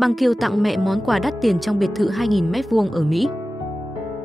Bằng Kiều tặng mẹ món quà đắt tiền trong biệt thự 2.000 m2 ở Mỹ.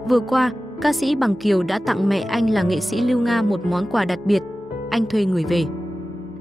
Vừa qua, ca sĩ Bằng Kiều đã tặng mẹ anh là nghệ sĩ Lưu Nga một món quà đặc biệt. Anh thuê người về.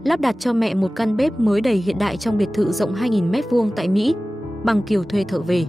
Lắp đặt cho mẹ một căn bếp mới đầy hiện đại trong biệt thự rộng 2.000 m2 tại Mỹ. Bằng Kiều thuê thợ về.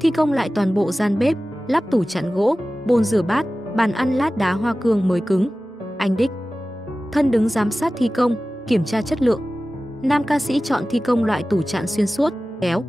Thi công lại toàn bộ gian bếp, lắp tủ chặn gỗ, bồn rửa bát, bàn ăn lát đá hoa cương mới cứng. Anh Đích. Thân đứng giám sát thi công, kiểm tra chất lượng. Nam ca sĩ chọn thi công loại tủ chặn xuyên suốt, kéo.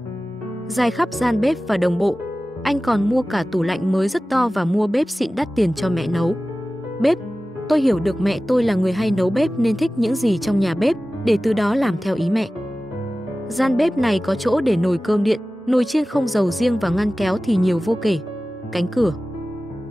Dài khắp gian bếp và đồng bộ. Anh còn mua cả tủ lạnh mới rất to và mua bếp xịn đắt tiền cho mẹ nấu. Bếp. Tôi hiểu được mẹ tôi là người hay nấu bếp nên thích những gì trong nhà bếp để từ đó làm theo ý mẹ. Gian bếp này có chỗ để nồi cơm điện, nồi chiên không dầu riêng và ngăn kéo thì nhiều vô kể. Cánh cửa.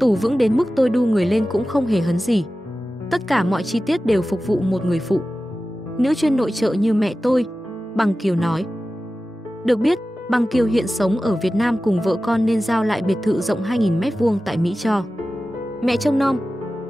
Tủ vững đến mức tôi đu người lên cũng không hề hấn gì. Tất cả mọi chi tiết đều phục vụ một người phụ. Nữ chuyên nội trợ như mẹ tôi, Bằng Kiều nói. Được biết, Bằng Kiều hiện sống ở Việt Nam cùng vợ con nên giao lại biệt thự rộng 2.000 m2 tại Mỹ cho. Mẹ trông nom,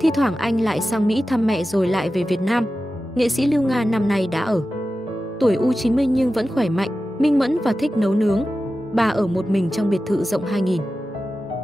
thi thoảng anh lại sang Mỹ thăm mẹ rồi lại về Việt Nam. Nghệ sĩ Lưu Nga năm nay đã ở. Tuổi U90 nhưng vẫn khỏe mạnh, minh mẫn và thích nấu nướng. Bà ở một mình trong biệt thự rộng 2.000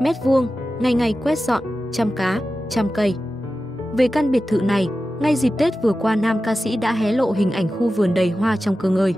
mét vuông, ngày ngày quét dọn, chăm cá, chăm cây. Về căn biệt thự này, ngay dịp Tết vừa qua nam ca sĩ đã hé lộ hình ảnh khu vườn đầy hoa trong cơ ngơi.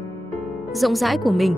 Rộng rãi của mình,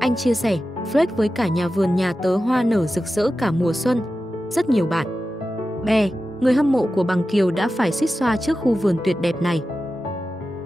anh chia sẻ, flex với cả nhà vườn nhà tớ hoa nở rực rỡ cả mùa xuân. Rất nhiều bạn. Bè, người hâm mộ của Bằng Kiều đã phải suýt xoa trước khu vườn tuyệt đẹp này.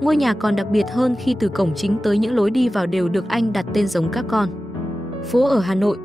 Ngôi nhà còn đặc biệt hơn khi từ cổng chính tới những lối đi vào đều được anh đặt tên giống các con. Phố ở Hà Nội,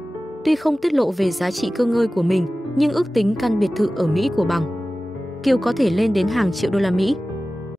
tuy không tiết lộ về giá trị cơ ngơi của mình, nhưng ước tính căn biệt thự ở Mỹ của Bằng Kiều có thể lên đến hàng triệu đô la Mỹ.